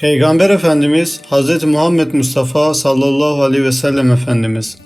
Peygamber Efendimiz Hz. Muhammed Mustafa sallallahu aleyhi ve sellem Efendimiz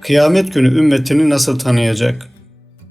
kıyamet günü ümmetini nasıl tanıyacak?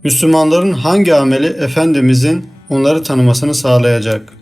Müslümanların hangi ameli Efendimizin onları tanımasını sağlayacak?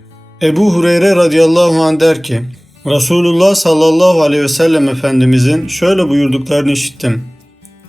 Ebu Hureyre radıyallahu anh der ki Resulullah sallallahu aleyhi ve sellem Efendimizin şöyle buyurduklarını işittim.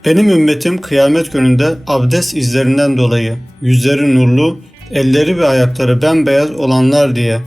Benim ümmetim kıyamet gününde abdest izlerinden dolayı yüzleri nurlu, elleri ve ayakları bembeyaz olanlar diye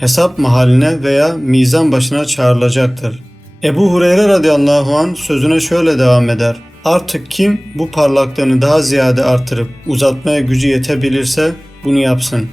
hesap mahaline veya mizan başına çağrılacaktır. Ebu Hureyre radıyallahu an sözüne şöyle devam eder. Artık kim bu parlaklığını daha ziyade artırıp uzatmaya gücü yetebilirse bunu yapsın.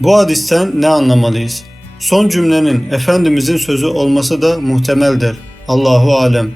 Bu hadisten ne anlamalıyız? Son cümlenin Efendimizin sözü olması da muhtemeldir. Allahu alem.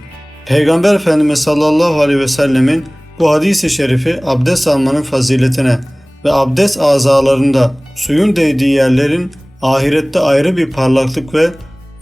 Peygamber Efendimiz sallallahu aleyhi ve sellemin bu hadisi şerifi abdest almanın faziletine ve abdest azalarında suyun değdiği yerlerin ahirette ayrı bir parlaklık ve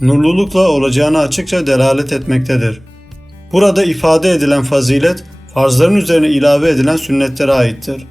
nurlulukla olacağını açıkça delalet etmektedir. Burada ifade edilen fazilet farzların üzerine ilave edilen sünnetlere aittir.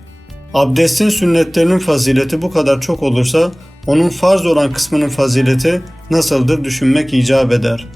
Abdestin sünnetlerinin fazileti bu kadar çok olursa onun farz olan kısmının fazileti nasıldır düşünmek icap eder.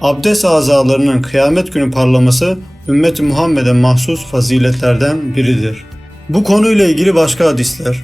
Abdest azalarının kıyamet günü parlaması ümmet-i Muhammed'e mahsus faziletlerden biridir. Bu konuyla ilgili başka hadisler.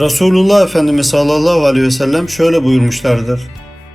Resulullah Efendimiz sallallahu aleyhi ve sellem şöyle buyurmuşlardır.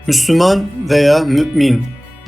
Müslüman veya mümin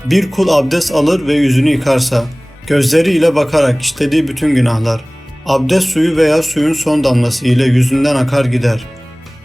bir kul abdest alır ve yüzünü yıkarsa, gözleriyle bakarak işlediği bütün günahlar, abdest suyu veya suyun son damlası ile yüzünden akar gider.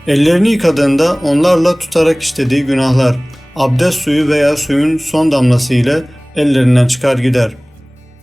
Ellerini yıkadığında onlarla tutarak işlediği günahlar, abdest suyu veya suyun son damlası ile ellerinden çıkar gider.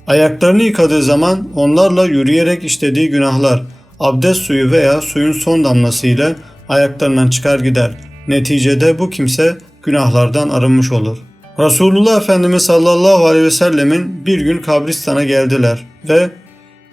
Ayaklarını yıkadığı zaman onlarla yürüyerek işlediği günahlar, abdest suyu veya suyun son damlası ile ayaklarından çıkar gider. Neticede bu kimse günahlardan arınmış olur. Resulullah Efendimiz sallallahu aleyhi ve sellemin bir gün kabristana geldiler ve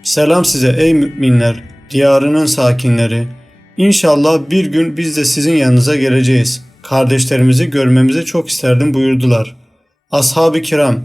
Selam size ey müminler, diyarının sakinleri. İnşallah bir gün biz de sizin yanınıza geleceğiz. Kardeşlerimizi görmemizi çok isterdim buyurdular. Ashab-ı kiram,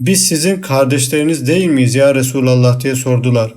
biz sizin kardeşleriniz değil miyiz ya Resulallah diye sordular.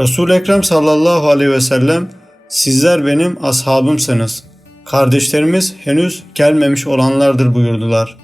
Resul Ekrem sallallahu aleyhi ve sellem sizler benim ashabımsınız. Kardeşlerimiz henüz gelmemiş olanlardır buyurdular.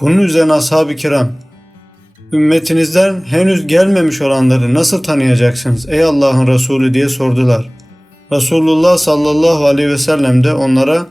Bunun üzerine ashab-ı kiram ümmetinizden henüz gelmemiş olanları nasıl tanıyacaksınız ey Allah'ın Resulü diye sordular. Resulullah sallallahu aleyhi ve sellem de onlara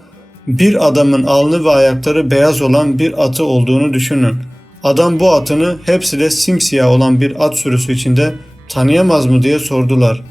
bir adamın alnı ve ayakları beyaz olan bir atı olduğunu düşünün. Adam bu atını hepsi de simsiyah olan bir at sürüsü içinde tanıyamaz mı diye sordular.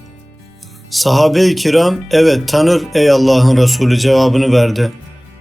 Sahabe-i kiram evet tanır ey Allah'ın Resulü cevabını verdi.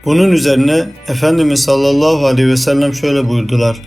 Bunun üzerine Efendimiz sallallahu aleyhi ve sellem şöyle buyurdular.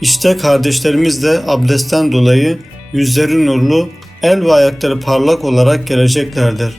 İşte kardeşlerimiz de abdestten dolayı yüzleri nurlu, el ve ayakları parlak olarak geleceklerdir.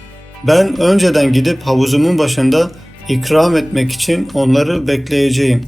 Ben önceden gidip havuzumun başında ikram etmek için onları bekleyeceğim.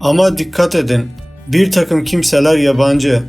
Ama dikkat edin, bir takım kimseler yabancı,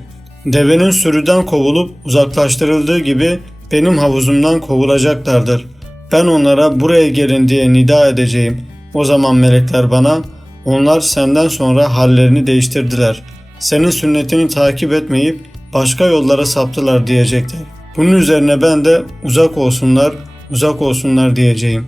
devenin sürüden kovulup uzaklaştırıldığı gibi benim havuzumdan kovulacaklardır. Ben onlara buraya gelin diye nida edeceğim. O zaman melekler bana, onlar senden sonra hallerini değiştirdiler. Senin sünnetini takip etmeyip başka yollara saptılar diyecekler. Bunun üzerine ben de uzak olsunlar, uzak olsunlar diyeceğim.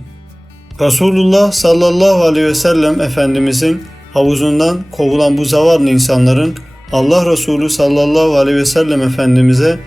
Resulullah sallallahu aleyhi ve sellem Efendimizin havuzundan kovulan bu zavallı insanların Allah Resulü sallallahu aleyhi ve sellem Efendimiz'e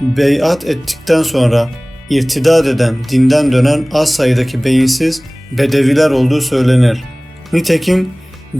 beyat ettikten sonra irtidat eden, dinden dönen az sayıdaki beyinsiz bedeviler olduğu söylenir. Nitekim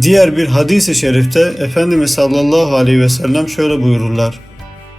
diğer bir hadis-i şerifte Efendimiz sallallahu aleyhi ve sellem şöyle buyururlar.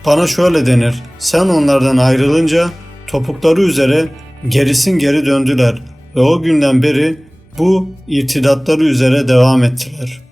Bana şöyle denir, sen onlardan ayrılınca topukları üzere gerisin geri döndüler ve o günden beri bu irtidatları üzere devam ettiler.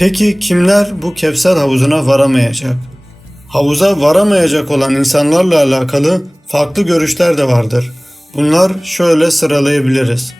Peki kimler bu Kevser havuzuna varamayacak? Havuza varamayacak olan insanlarla alakalı farklı görüşler de vardır. Bunlar şöyle sıralayabiliriz.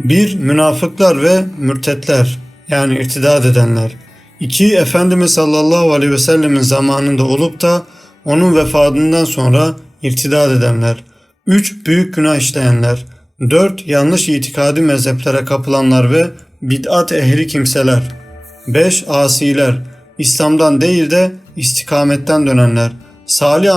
1. Münafıklar ve mürtetler yani irtidat edenler. 2. Efendimiz sallallahu aleyhi ve sellemin zamanında olup da onun vefatından sonra irtidat edenler. 3. Büyük günah işleyenler. 4. Yanlış itikadi mezheplere kapılanlar ve bid'at ehli kimseler. 5. Asiler. İslam'dan değil de istikametten dönenler. Salih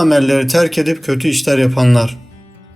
amelleri terk edip kötü işler yapanlar.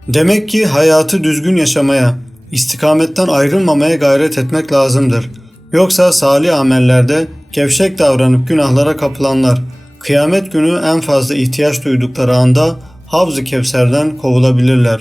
Demek ki hayatı düzgün yaşamaya, istikametten ayrılmamaya gayret etmek lazımdır. Yoksa salih amellerde gevşek davranıp günahlara kapılanlar, kıyamet günü en fazla ihtiyaç duydukları anda Havz-ı Kevser'den kovulabilirler.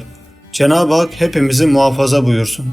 Cenab-ı Hak hepimizi muhafaza buyursun.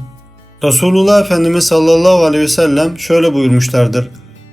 Resulullah Efendimiz sallallahu aleyhi ve sellem şöyle buyurmuşlardır.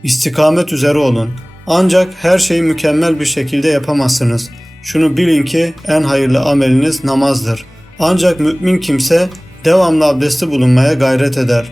İstikamet üzere olun. Ancak her şeyi mükemmel bir şekilde yapamazsınız. Şunu bilin ki en hayırlı ameliniz namazdır. Ancak mümin kimse devamlı abdesti bulunmaya gayret eder.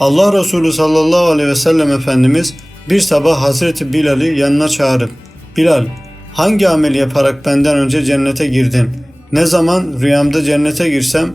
Allah Resulü sallallahu aleyhi ve sellem Efendimiz bir sabah Hazreti Bilal'i yanına çağırıp Bilal hangi ameli yaparak benden önce cennete girdin? Ne zaman rüyamda cennete girsem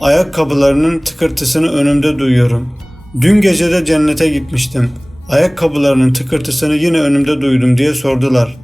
ayakkabılarının tıkırtısını önümde duyuyorum. Dün gece de cennete gitmiştim. Ayakkabılarının tıkırtısını yine önümde duydum diye sordular.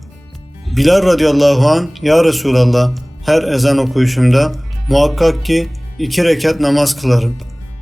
Bilal radıyallahu an ya Resulallah her ezan okuyuşumda muhakkak ki iki rekat namaz kılarım.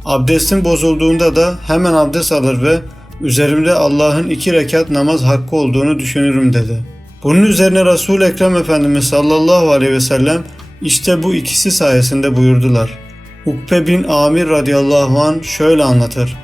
Abdestim bozulduğunda da hemen abdest alır ve üzerimde Allah'ın iki rekat namaz hakkı olduğunu düşünürüm dedi. Bunun üzerine Resul-i Ekrem Efendimiz sallallahu aleyhi ve sellem işte bu ikisi sayesinde buyurdular. Ukbe bin Amir radıyallahu an şöyle anlatır.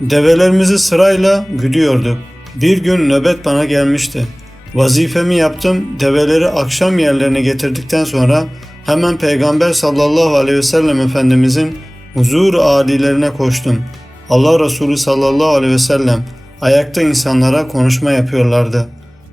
Develerimizi sırayla güdüyorduk. Bir gün nöbet bana gelmişti. Vazifemi yaptım. Develeri akşam yerlerine getirdikten sonra hemen Peygamber sallallahu aleyhi ve sellem Efendimizin huzur adilerine koştum. Allah Resulü sallallahu aleyhi ve sellem ayakta insanlara konuşma yapıyorlardı.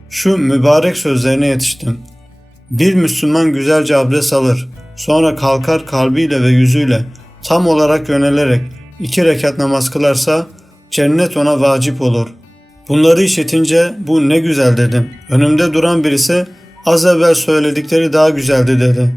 Şu mübarek sözlerine yetiştim. Bir Müslüman güzelce abdest alır. Sonra kalkar kalbiyle ve yüzüyle tam olarak yönelerek iki rekat namaz kılarsa cennet ona vacip olur. Bunları işitince bu ne güzel dedim. Önümde duran birisi az evvel söyledikleri daha güzeldi dedi.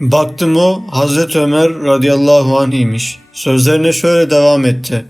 Baktım o Hazreti Ömer radıyallahu anh imiş. Sözlerine şöyle devam etti.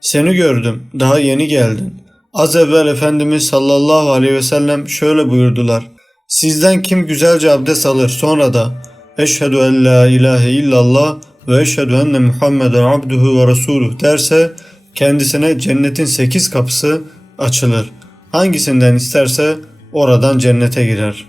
Seni gördüm, daha yeni geldin. Az evvel Efendimiz sallallahu aleyhi ve sellem şöyle buyurdular. Sizden kim güzelce abdest alır sonra da Eşhedü en la ilahe illallah ve eşhedü enne Muhammeden abduhu ve resuluh derse kendisine cennetin sekiz kapısı açılır. Hangisinden isterse oradan cennete girer.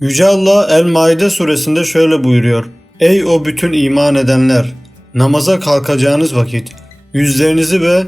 Yüce Allah El-Maide suresinde şöyle buyuruyor. Ey o bütün iman edenler! Namaza kalkacağınız vakit yüzlerinizi ve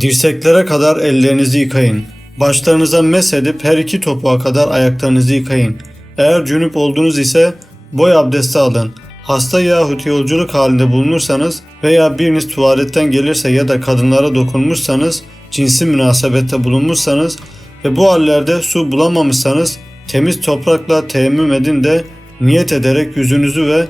dirseklere kadar ellerinizi yıkayın. Başlarınıza mesedip her iki topuğa kadar ayaklarınızı yıkayın. Eğer cünüp oldunuz ise boy abdesti alın. Hasta yahut yolculuk halinde bulunursanız veya biriniz tuvaletten gelirse ya da kadınlara dokunmuşsanız, cinsi münasebette bulunmuşsanız ve bu hallerde su bulamamışsanız temiz toprakla teyemmüm edin de niyet ederek yüzünüzü ve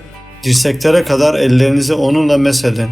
dirseklere kadar ellerinizi onunla mesedin.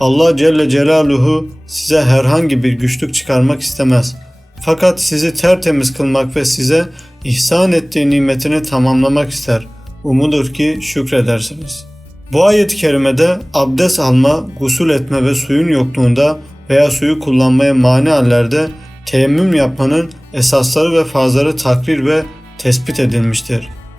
Allah Celle Celaluhu size herhangi bir güçlük çıkarmak istemez. Fakat sizi tertemiz kılmak ve size ihsan ettiği nimetini tamamlamak ister. Umudur ki şükredersiniz. Bu ayet-i kerimede abdest alma, gusül etme ve suyun yokluğunda veya suyu kullanmaya mani hallerde teyemmüm yapmanın esasları ve fazları takrir ve tespit edilmiştir.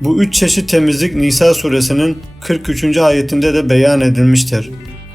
Bu üç çeşit temizlik Nisa suresinin 43. ayetinde de beyan edilmiştir.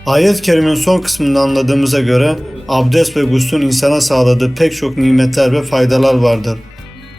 Ayet-i kerimin son kısmında anladığımıza göre abdest ve guslun insana sağladığı pek çok nimetler ve faydalar vardır.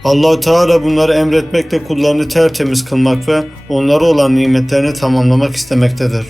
Allah Teala bunları emretmekle kullarını tertemiz kılmak ve onlara olan nimetlerini tamamlamak istemektedir.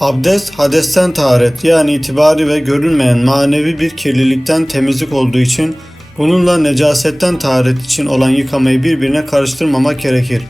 Abdest, hadesten taharet yani itibari ve görünmeyen manevi bir kirlilikten temizlik olduğu için bununla necasetten taharet için olan yıkamayı birbirine karıştırmamak gerekir.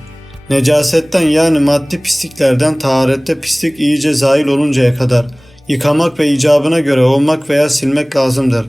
Necasetten yani maddi pisliklerden taharette pislik iyice zahil oluncaya kadar yıkamak ve icabına göre olmak veya silmek lazımdır.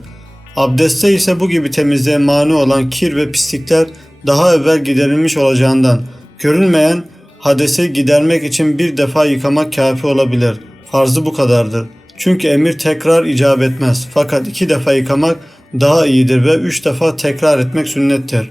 Abdestte ise bu gibi temizliğe mani olan kir ve pislikler daha evvel giderilmiş olacağından görünmeyen hadesi gidermek için bir defa yıkamak kafi olabilir. Farzı bu kadardır. Çünkü emir tekrar icap etmez. Fakat iki defa yıkamak daha iyidir ve üç defa tekrar etmek sünnettir.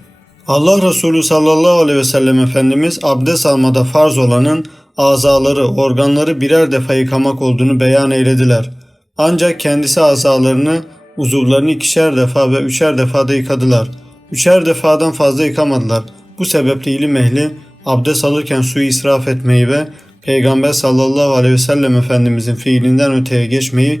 Allah Resulü sallallahu aleyhi ve sellem Efendimiz abdest almada farz olanın azaları, organları birer defa yıkamak olduğunu beyan eylediler. Ancak kendisi azalarını, uzuvlarını ikişer defa ve üçer defa da yıkadılar. Üçer defadan fazla yıkamadılar. Bu sebeple ilim ehli abdest alırken suyu israf etmeyi ve Peygamber sallallahu aleyhi ve sellem Efendimizin fiilinden öteye geçmeyi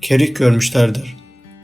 kerih görmüşlerdir.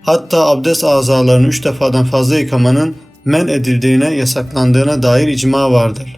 Hatta abdest azalarını üç defadan fazla yıkamanın men edildiğine, yasaklandığına dair icma vardır.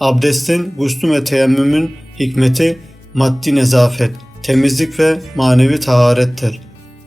Abdestin, guslün ve teyemmümün hikmeti maddi nezafet, temizlik ve manevi taharettir.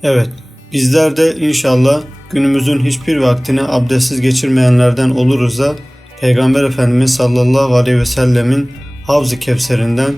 Evet, bizler de inşallah günümüzün hiçbir vaktini abdestsiz geçirmeyenlerden oluruz da Peygamber Efendimiz sallallahu aleyhi ve sellemin Havz-ı Kevser'inden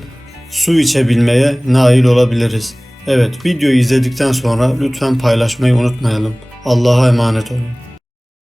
su içebilmeye nail olabiliriz. Evet videoyu izledikten sonra lütfen paylaşmayı unutmayalım. Allah'a emanet olun.